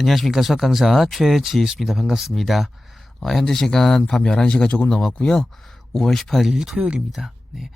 안녕하십니까 수학 강사 최지수입니다. 반갑습니다. 어, 현재 시간 밤 11시가 조금 넘었고요. 5월 18일 토요일입니다. 네.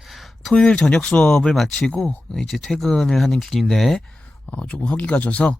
토요일 저녁 수업을 마치고 이제 퇴근을 하는 길인데 어, 조금 허기가 져서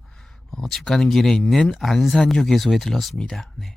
어, 집 가는 길에 있는 안산 휴게소에 들렀습니다. 네.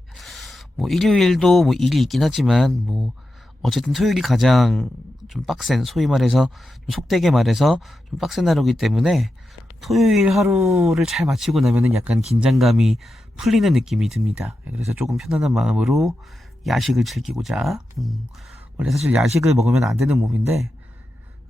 뭐 일요일도 뭐 일이 있긴 하지만 뭐 어쨌든 토요일이 가장 좀 빡센 소위 말해서 좀 속되게 말해서 좀 빡센 하루기 때문에 토요일 하루를 잘 마치고 나면은 약간 긴장감이 풀리는 느낌이 듭니다. 그래서 조금 편안한 마음으로 야식을 즐기고자. 음, 원래 사실 야식을 먹으면 안 되는 몸인데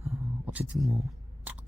어, 어쨌든 뭐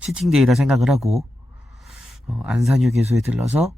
치팅데이라 생각을 하고 어, 안산휴게소에 들러서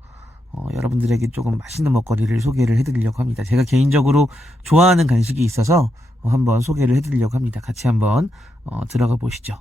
어, 여러분들에게 조금 맛있는 먹거리를 소개를 해드리려고 합니다. 제가 개인적으로 좋아하는 간식이 있어서 어, 한번 소개를 해드리려고 합니다. 같이 한번 어, 들어가 보시죠.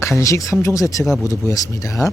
간식 3종 세트가 모두 보였습니다.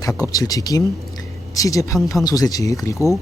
닭껍질 튀김, 치즈 팡팡 소세지, 그리고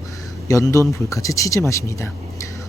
연돈 볼카치 치즈 맛입니다.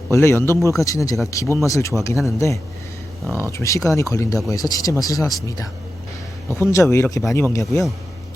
원래 연돈 볼카치는 제가 기본 맛을 좋아하긴 하는데 어, 좀 시간이 걸린다고 해서 치즈 맛을 사왔습니다. 혼자 왜 이렇게 많이 먹냐고요?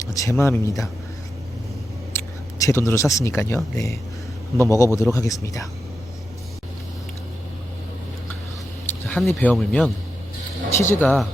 어, 제 마음입니다. 제 돈으로 샀으니까요. 네, 한번 먹어보도록 하겠습니다. 한 입 베어 물면 치즈가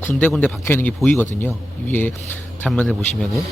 군데군데 박혀 있는 게 보이거든요. 위에 단면을 보시면은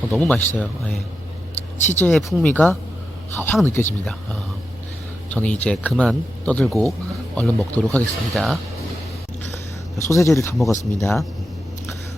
어, 너무 맛있어요. 예. 치즈의 풍미가 확 느껴집니다. 어, 저는 이제 그만 떠들고 얼른 먹도록 하겠습니다. 자, 소세지를 다 먹었습니다.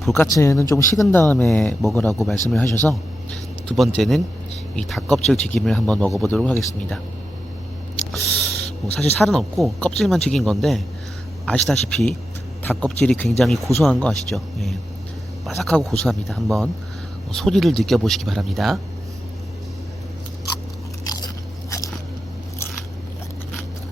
볼카츠는 좀 식은 다음에 먹으라고 말씀을 하셔서 두 번째는 이 닭껍질 튀김을 한번 먹어보도록 하겠습니다. 뭐 사실 살은 없고 껍질만 튀긴 건데 아시다시피 닭껍질이 굉장히 고소한 거 아시죠? 예. 바삭하고 고소합니다. 한번 소리를 느껴보시기 바랍니다.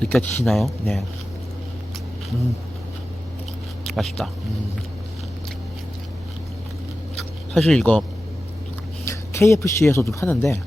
느껴지시나요? 네. 음, 맛있다. 음. 사실 이거 KFC에서도 파는데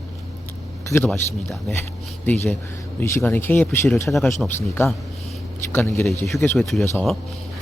그게 더 맛있습니다. 네. 근데 이제 이 시간에 KFC를 찾아갈 순 없으니까 집 가는 길에 이제 휴게소에 들려서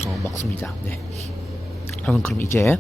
어, 먹습니다. 네. 저는 그럼 이제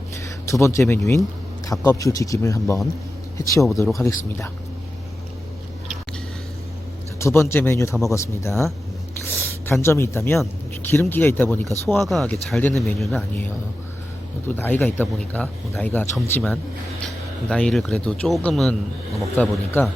두 번째 메뉴인 닭껍질 튀김을 한번 해치워 보도록 하겠습니다. 자, 두 번째 메뉴 다 먹었습니다. 단점이 있다면 기름기가 있다 보니까 소화가 잘 되는 메뉴는 아니에요. 또 나이가 있다 보니까 뭐 나이가 젊지만 나이를 그래도 조금은 먹다 보니까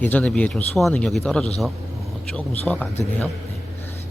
예전에 비해 좀 소화 능력이 떨어져서 어, 조금 소화가 안 되네요. 네.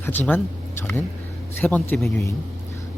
하지만 저는 세 번째 메뉴인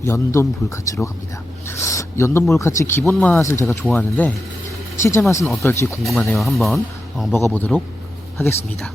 연돈 볼카츠로 갑니다. 연돈 볼카츠 기본 맛을 제가 좋아하는데 치즈 맛은 어떨지 궁금하네요. 한번 어, 먹어보도록 하겠습니다.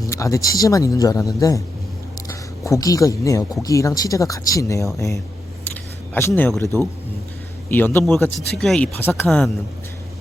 음, 안에 치즈만 있는 줄 알았는데 고기가 있네요. 고기랑 치즈가 같이 있네요. 예. 맛있네요. 그래도 음, 이 연돈 볼카츠 특유의 이 바삭한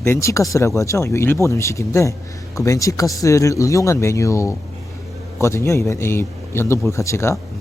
멘치카스라고 하죠. 이 일본 음식인데 그 멘치카스를 응용한 메뉴거든요. 이, 이 연돈 볼 카츠가. 음.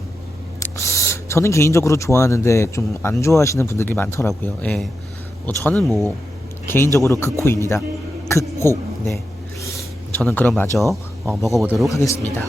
저는 개인적으로 좋아하는데 좀 안 좋아하시는 분들이 많더라고요. 예. 뭐 저는 뭐 개인적으로 극호입니다. 극호. 네. 저는 그럼 마저 어, 먹어보도록 하겠습니다.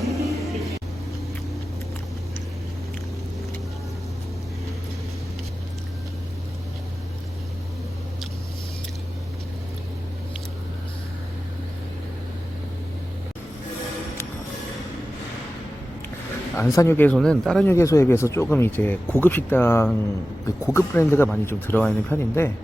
안산 휴게소는 다른 휴게소에 비해서 조금 이제 고급 식당, 그 고급 브랜드가 많이 좀 들어와 있는 편인데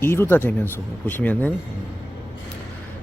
이루다 재면소 보시면은 음,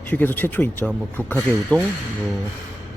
휴게소 최초 있죠. 뭐 북학의 우동, 뭐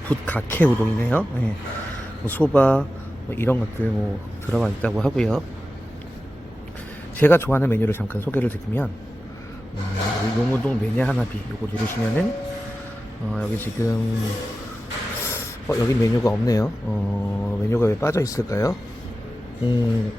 붓각회 우동이네요. 예. 뭐 소바 뭐 이런 것들 뭐 들어가 있다고 하고요. 제가 좋아하는 메뉴를 잠깐 소개를 드리면 어, 용우동 매냐 하나비 요거 누르시면은 어, 여기 지금 어, 여기 메뉴가 없네요. 어, 메뉴가 왜 빠져 있을까요? 음,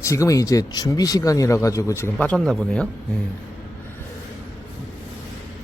지금은 이제 준비 시간이라 가지고 지금 빠졌나 보네요. 네.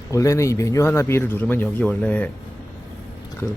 원래는 이 메뉴 하나비를 누르면 여기 원래 그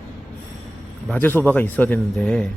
마제 소바가 있어야 되는데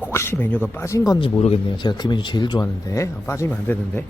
혹시 메뉴가 빠진 건지 모르겠네요. 제가 그 메뉴 제일 좋아하는데 아, 빠지면 안 되는데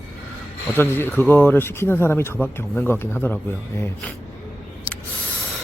어쩐지 그거를 시키는 사람이 저밖에 없는 것 같긴 하더라고요. 예.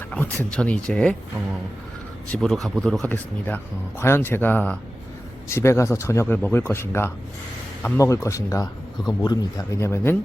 아무튼 저는 이제 어, 집으로 가보도록 하겠습니다. 어, 과연 제가 집에 가서 저녁을 먹을 것인가 안 먹을 것인가 그건 모릅니다. 왜냐면은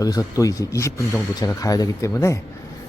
여기서 또 이제 20분 정도 제가 가야 되기 때문에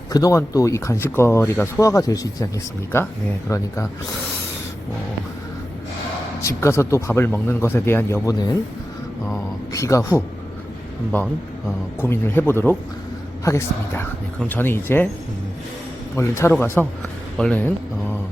그동안 또 이 간식거리가 소화가 될 수 있지 않겠습니까? 네, 그러니까 어, 집 가서 또 밥을 먹는 것에 대한 여부는 어, 귀가 후 한번 어, 고민을 해보도록 하겠습니다. 네, 그럼 저는 이제 음, 얼른 차로 가서 얼른 어,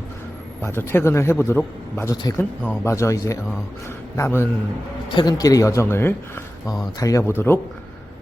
마저 퇴근을 해보도록 마저 퇴근? 어, 마저 이제 어, 남은 퇴근길의 여정을 어, 달려보도록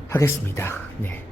하겠습니다. 네.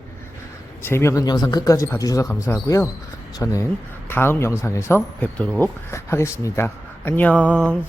재미없는 영상 끝까지 봐주셔서 감사하고요. 저는 다음 영상에서 뵙도록 하겠습니다. 안녕.